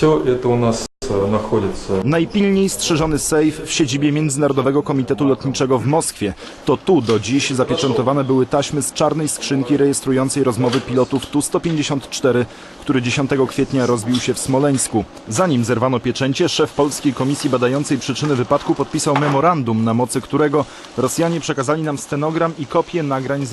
Все это у нас э, находится Najpilniej strzeżony sejf w siedzibie Międzynarodowego Komitetu Lotniczego w Moskwie. To tu do dziś zapieczętowane były taśmy z czarnej skrzynki rejestrującej rozmowy pilotów Tu-154, który 10 kwietnia rozbił się w Smoleńsku. Zanim zerwano pieczęcie, szef Polskiej Komisji Badającej Przyczyny Wypadku podpisał memorandum, na mocy którego Rosjanie przekazali nam stenogram i kopię nagrań z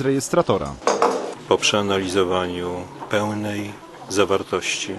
rejestratora. po przeanalizowaniu pełnej zawartości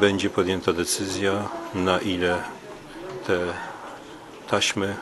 będzie podjęta decyzja, na ile te taśmy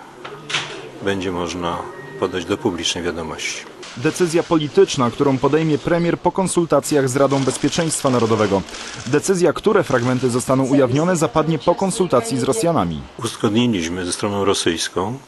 będzie można podać do publicznej wiadomości. Decyzja polityczna, którą podejmie premier po konsultacjach z Radą Bezpieczeństwa Narodowego. Decyzja, które fragmenty zostaną ujawnione, zapadnie po konsultacji z Rosjanami. Uzgodniliśmy ze stroną rosyjską,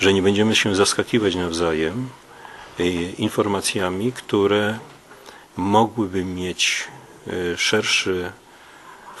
że nie będziemy się zaskakiwać nawzajem e, informacjami, które mogłyby mieć e, szerszy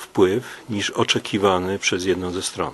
wpływ niż oczekiwany przez jedną ze stron.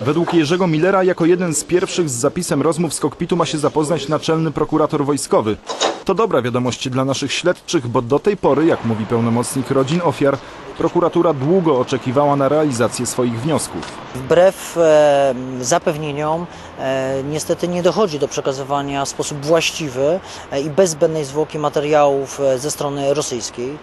Według Jerzego Millera jako jeden z pierwszych z zapisem rozmów z kokpitu ma się zapoznać naczelny prokurator wojskowy. To dobra wiadomość dla naszych śledczych, bo do tej pory, jak mówi pełnomocnik rodzin ofiar, prokuratura długo oczekiwała na realizację swoich wniosków. Wbrew e, zapewnieniom e, niestety nie dochodzi do przekazywania w sposób właściwy e, i bez zbędnej zwłoki materiałów ze strony rosyjskiej.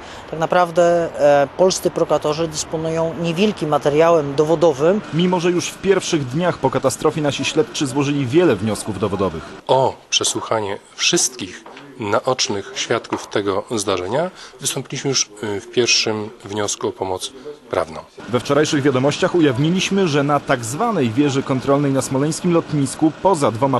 Tak naprawdę polscy prokuratorzy dysponują niewielkim materiałem dowodowym, Mimo, że już w pierwszych dniach po katastrofie nasi śledczy złożyli wiele wniosków dowodowych. o przesłuchanie wszystkich naocznych świadków tego zdarzenia wystąpiliśmy już y, w pierwszym wniosku o pomoc prawną. We wczorajszych wiadomościach ujawniliśmy, że na tak zwanej wieży kontrolnej na smoleńskim lotnisku poza dwoma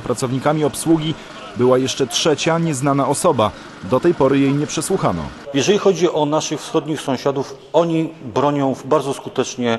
pracownikami obsługi była jeszcze trzecia nieznana osoba. Do tej pory jej nie przesłuchano. Jeżeli chodzi o naszych wschodnich sąsiadów, oni bronią bardzo skutecznie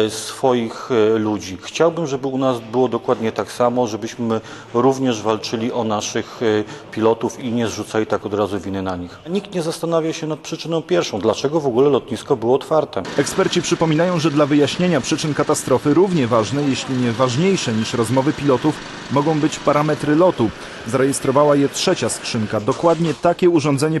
e, swoich e, ludzi. Chciałbym, żeby u nas było dokładnie tak samo, żebyśmy również walczyli o naszych e, pilotów i nie zrzucali tak od razu winy na nich. Nikt nie zastanawia się nad przyczyną pierwszą, dlaczego w ogóle lotnisko było otwarte. Eksperci przypominają, że dla wyjaśnienia przyczyn katastrofy równie ważne, jeśli nie ważniejsze niż rozmowy pilotów, mogą być parametry lotu. Zarejestrowała je trzecia skrzynka, dokładnie takie urządzenie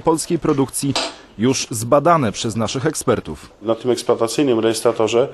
polskiej produkcji, już zbadane przez naszych ekspertów. na tym eksploatacyjnym rejestratorze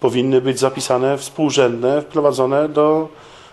powinny być zapisane współrzędne, wprowadzone do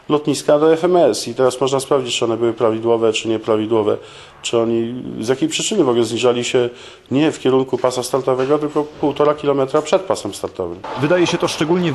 lotniska, do FMS. I teraz można sprawdzić, czy one były prawidłowe, czy nieprawidłowe. Czy oni, z jakiej przyczyny w ogóle zniżali się nie w kierunku pasa startowego, tylko półtora kilometra przed pasem startowym. Wydaje się to szczególnie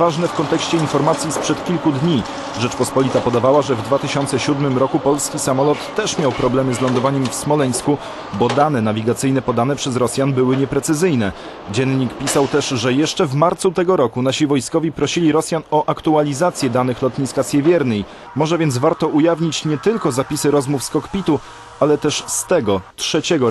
ważne w kontekście informacji sprzed kilku dni. Rzeczpospolita podawała, że w 2007 roku polski samolot też miał problemy z lądowaniem w Smoleńsku, bo dane nawigacyjne podane przez Rosjan były nieprecyzyjne. Dziennik pisał też, że jeszcze w marcu tego roku nasi wojskowi prosili Rosjan o aktualizację danych lotniska Siewiernej. Może więc warto ujawnić nie tylko zapisy rozmów z kokpitu, ale też z tego trzeciego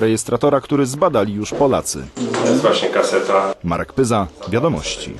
rejestratora, który zbadali już Polacy. To jest właśnie kaseta Marek Pyza, Wiadomości.